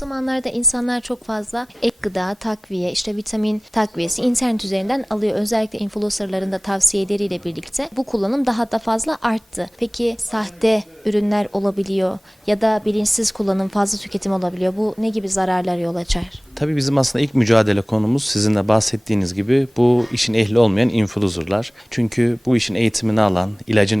zamanlarda insanlar çok fazla ek gıda, takviye, işte vitamin takviyesi internet üzerinden alıyor. Özellikle influencerların da tavsiyeleriyle birlikte bu kullanım daha da fazla arttı. Peki sahte ürünler olabiliyor ya da bilinçsiz kullanım, fazla tüketim olabiliyor. Bu ne gibi zararlar yol açar? Tabii bizim aslında ilk mücadele konumuz sizin de bahsettiğiniz gibi bu işin ehli olmayan influencerlar. Çünkü bu işin eğitimini alan, ilacın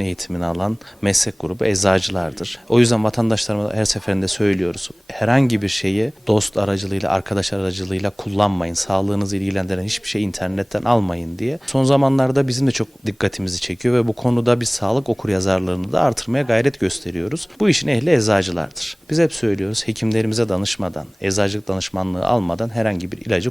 eğitimini alan meslek grubu eczacılardır. O yüzden vatandaşlarıma her seferinde söylüyoruz. Herhangi bir şeyi dost aracılığıyla, arkadaş aracılığıyla kullanmayın. Sağlığınızı ilgilendiren hiçbir şey internetten almayın diye. Son zamanlarda bizim de çok dikkatimizi çekiyor ve bu konuda biz sağlık okuryazarlığını da artırmaya gayret gösteriyoruz. Bu işin ehli eczacılardır. Biz hep söylüyoruz hekimlerimize danışmadan, eczacılık danışmanlığı almadan herhangi bir ilacı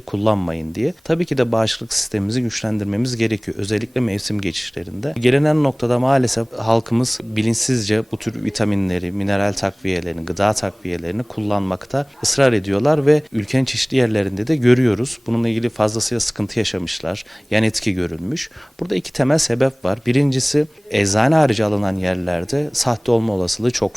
kullanmayın diye. Tabii ki de bağışıklık sistemimizi güçlendirmemiz gerekiyor. Özellikle mevsim geçişlerinde. Gelinen noktada maalesef halkımız bilinçsizce bu tür vitaminleri, mineral takviyelerini, gıda takviyelerini kullanmakta ısrar ediyorlar ve ülkenin çeşitli yerlerinde de görüyoruz. Bununla ilgili fazlasıyla sıkıntı yaşamışlar. Yan etki görülmüş. Burada iki temel sebep var. Birincisi eczane harici alınan yerlerde sahte olma olasılığı çok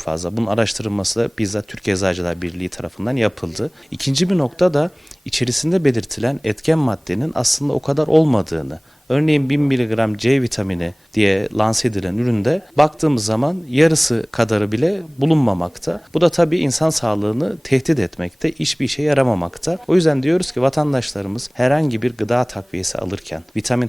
fazla. Bunun araştırılması da bizzat Türkiye Eczacılar Birliği tarafından yapıldı. İkinci bir nokta da içerisinde belirtilen etken maddenin aslında o kadar olmadığını Örneğin 1000 mg C vitamini diye lanse edilen üründe baktığımız zaman yarısı kadarı bile bulunmamakta. Bu da tabii insan sağlığını tehdit etmekte, hiçbir işe yaramamakta. O yüzden diyoruz ki vatandaşlarımız herhangi bir gıda takviyesi alırken, vitamin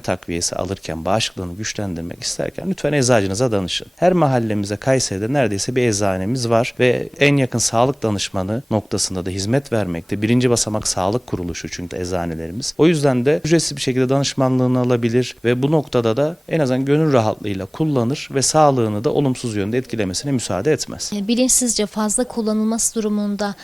takviyesi alırken, bağışıklığını güçlendirmek isterken lütfen eczacınıza danışın. Her mahallemize Kayseri'de neredeyse bir eczanemiz var ve en yakın sağlık danışmanı noktasında da hizmet vermekte. Birinci basamak sağlık kuruluşu çünkü eczanelerimiz. O yüzden de ücretsiz bir şekilde danışmanlığını alabilir ve bu noktada da en azından gönül rahatlığıyla kullanır ve sağlığını da olumsuz yönde etkilemesine müsaade etmez. E, Bilinçsizce fazla kullanılması durumunda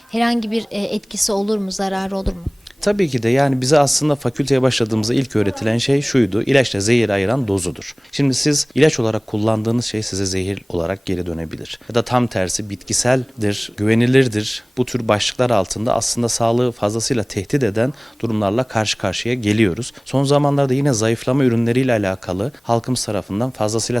herhangi bir e, etkisi olur mu, zararı olur mu? Tabii ki de yani bize aslında fakülteye başladığımızda ilk öğretilen şey şuydu. İlaçla zehir ayıran dozudur. Şimdi siz ilaç olarak kullandığınız şey size zehir olarak geri dönebilir. Ya da tam tersi bitkiseldir, güvenilirdir. Bu tür başlıklar altında aslında sağlığı fazlasıyla tehdit eden durumlarla karşı karşıya geliyoruz. Son zamanlarda yine zayıflama ürünleriyle alakalı halkımız tarafından fazlasıyla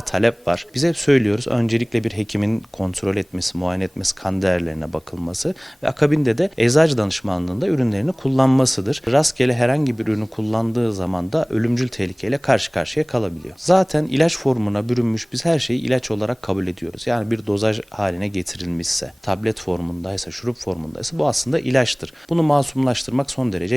talep var. Biz hep söylüyoruz öncelikle bir hekimin kontrol etmesi, muayene etmesi, kan değerlerine bakılması ve akabinde de eczacı danışmanlığında ürünlerini kullanması olmasıdır. Rastgele herhangi bir ürünü kullandığı zaman da ölümcül tehlikeyle karşı karşıya kalabiliyor. Zaten ilaç formuna bürünmüş biz her şeyi ilaç olarak kabul ediyoruz. Yani bir dozaj haline getirilmişse, tablet formundaysa, şurup formundaysa bu aslında ilaçtır. Bunu masumlaştırmak son derece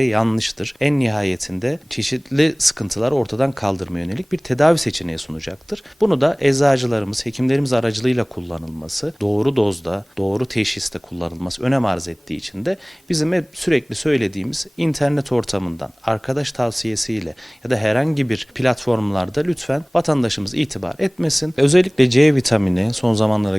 yanlıştır. En nihayetinde çeşitli sıkıntılar ortadan kaldırmaya yönelik bir tedavi seçeneği sunacaktır. Bunu da eczacılarımız, hekimlerimiz aracılığıyla kullanılması, doğru dozda, doğru teşhiste kullanılması önem arz ettiği için de bizim hep sürekli söylediğimiz internet ortamından arkadaş tavsiyesiyle ya da herhangi bir platformlarda lütfen vatandaşımız itibar etmesin. Özellikle C vitamini son zamanlarda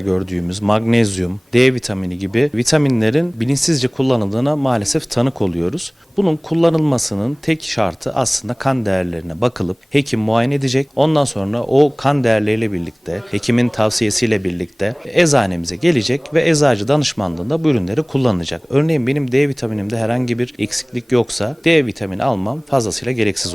gördüğümüz magnezyum, D vitamini gibi vitaminlerin bilinçsizce kullanıldığına maalesef tanık oluyoruz. Bunun kullanılmasının tek şartı aslında kan değerlerine bakılıp hekim muayene edecek. Ondan sonra o kan değerleriyle birlikte, hekimin tavsiyesiyle birlikte eczanemize gelecek ve eczacı danışmanlığında bu ürünleri kullanacak. Örneğin benim D vitaminimde herhangi bir eksiklik yoksa D vitamini almam fazlasıyla gereksiz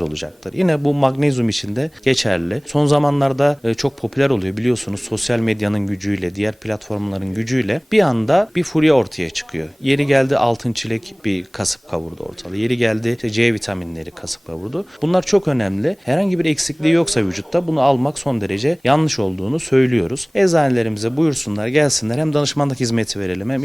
olacaktır. Yine bu magnezyum için de geçerli. Son zamanlarda e, çok popüler oluyor biliyorsunuz sosyal medyanın gücüyle, diğer platformların gücüyle bir anda bir furya ortaya çıkıyor. Yeri geldi altın çilek bir kasıp kavurdu ortalığı. Yeri geldi işte C vitaminleri kasıp kavurdu. Bunlar çok önemli. Herhangi bir eksikliği yoksa vücutta bunu almak son derece yanlış olduğunu söylüyoruz. Eczanelerimize buyursunlar gelsinler hem danışmanlık hizmeti verelim hem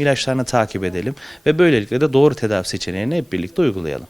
ilaçlarını takip edelim ve böylelikle de doğru tedavi seçeneğini hep birlikte uygulayalım.